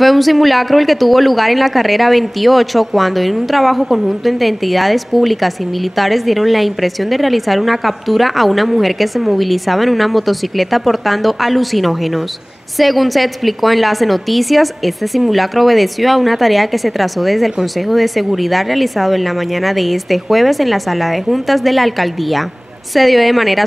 Fue un simulacro el que tuvo lugar en la carrera 28 cuando en un trabajo conjunto entre entidades públicas y militares dieron la impresión de realizar una captura a una mujer que se movilizaba en una motocicleta portando alucinógenos. Según se explicó en las Noticias, este simulacro obedeció a una tarea que se trazó desde el Consejo de Seguridad realizado en la mañana de este jueves en la sala de juntas de la alcaldía se dio de manera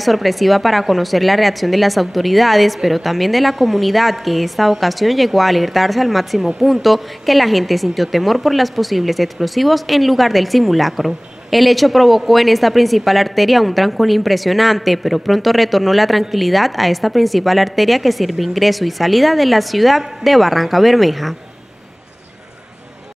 sorpresiva para conocer la reacción de las autoridades, pero también de la comunidad, que esta ocasión llegó a alertarse al máximo punto que la gente sintió temor por los posibles explosivos en lugar del simulacro. El hecho provocó en esta principal arteria un trancón impresionante, pero pronto retornó la tranquilidad a esta principal arteria que sirve ingreso y salida de la ciudad de Barranca Bermeja.